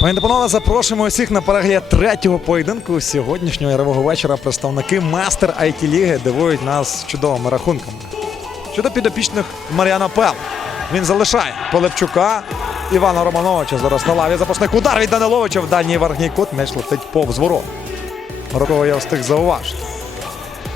Пані та панове, запрошуємо усіх на перегляд третього поєдинку сьогоднішнього ярового вечора. Представники мастер it ліги дивують нас чудовими рахунками. Щодо підопічних Мар'яна Пел. Він залишає Полепчука Івана Романовича. Зараз на лаві запасних удар від Даниловича в дальній верхній кут. М'яч летить повз ворот. Рокого я встиг зауважити.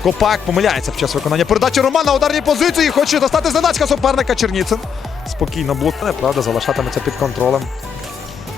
Копак помиляється під час виконання передачі Роман на ударній позиції. Хоче достати зненацька суперника Черніцин. Спокійно блокує, правда, залишатиметься під контролем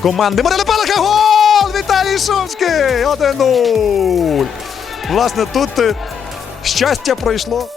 команди Марина Пелиха. Гол! Віталій Шумський! 1-0. Власне, тут е, щастя пройшло.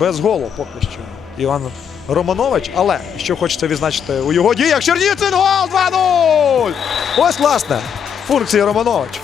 Без голу поки що. Іван Романович, але що хочеться відзначити у його діях. Черніцин гол 2-0! Ось, власне, функції Романович.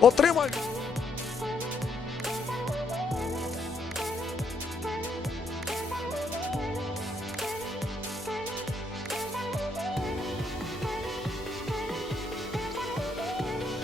Отримай.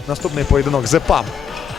Наступний поєдинок Зепам.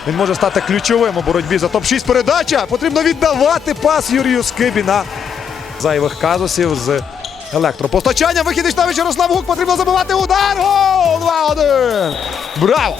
Він може стати ключовим у боротьбі за топ-6 передача. Потрібно віддавати пас Юрію Скибі на зайвих казусів з електропостачанням. Вихід Іштавич Ярослав Гук. Потрібно забивати удар. Гол! 2-1. Браво!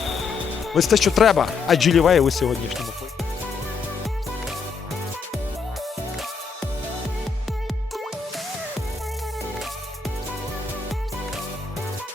Ось те, що треба. А Аджилівей у сьогоднішньому.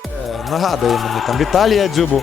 Е, Нагадує мені там Віталія Дзюбу,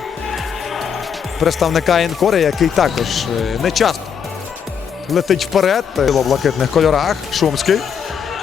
представника Інкори, який також е, не часто летить вперед у блакитних кольорах. Шумський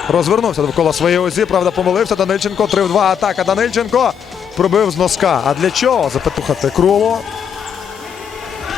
розвернувся довкола своєї осі. Правда, помилився. Данильченко 3 в 2 атака. Данильченко пробив з носка. А для чого? Запетухати Круло.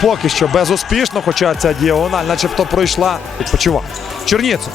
Поки що безуспішно, хоча ця діагональ начебто пройшла. Відпочивав. Черніцин.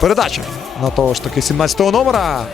Передача на того ж таки 17-го номера.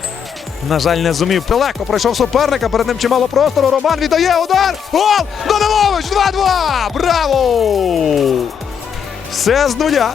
На жаль, не зумів. Далеко пройшов суперника. Перед ним чимало простору. Роман віддає удар. Гол! Данилович 2-2! Браво! Все з нуля.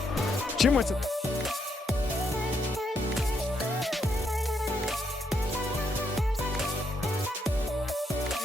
Чимось. це?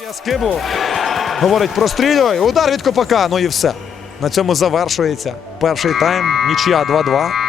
Я Скибу говорить прострілюй. Удар від Копака. Ну і все. На цьому завершується перший тайм. Нічия 2-2.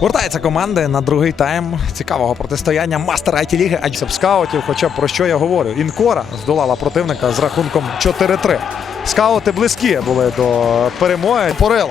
Повертаються команди на другий тайм цікавого протистояння мастер IT ліги Аджсеп скаутів. Хоча про що я говорю? Інкора здолала противника з рахунком 4-3. Скаути близькі були до перемоги. Порило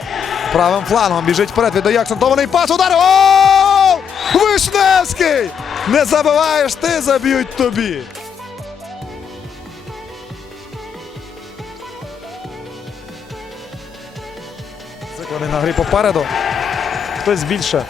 правим флангом біжить вперед. Віддає акцентований пас. Удар. Гол! Вишневський! Не забиваєш ти, заб'ють тобі. Вони на грі попереду. Хтось більше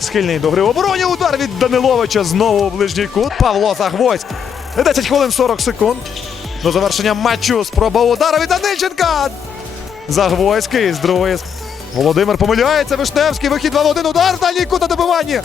схильний до гри обороні. Удар від Даниловича знову у ближній кут. Павло Загвоський. 10 хвилин 40 секунд. До завершення матчу спроба удару від Данильченка. Загвоський з другої. Володимир помиляється. Вишневський. Вихід 2 в 1. Удар в дальній кут на.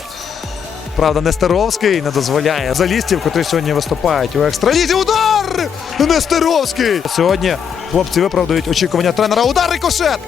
Правда, Нестеровський не дозволяє залістів, котрі сьогодні виступають у екстралізі. Удар! Нестеровський! Сьогодні хлопці виправдають очікування тренера. Удар рикошет!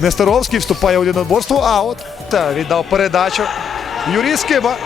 Нестеровський вступає у єдиноборство. Аут. Та віддав передачу. Юрій Скиба.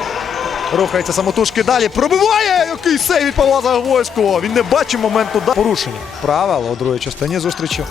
Рухається самотужки далі. Пробиває! Який сейв від Павла Загвойського. Він не бачив моменту да- порушення. Правил у другій частині зустрічі.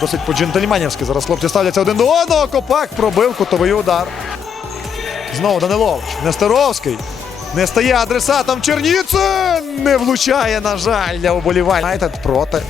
Досить по-джентльменівськи. Зараз хлопці ставляться один до одного. Копак пробив кутовий удар. Знову Данилович. Нестеровський. Не стає адресатом Черніцин. Не влучає, на жаль, для уболівань. Юнайтед проти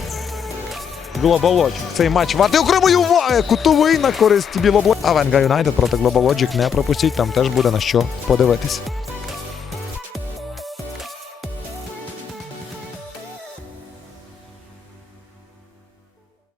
Global Цей матч вартий окремої уваги. Кутовий на користь Білобло. Авенга Юнайтед проти Глобалоджик не пропустіть. Там теж буде на що подивитись.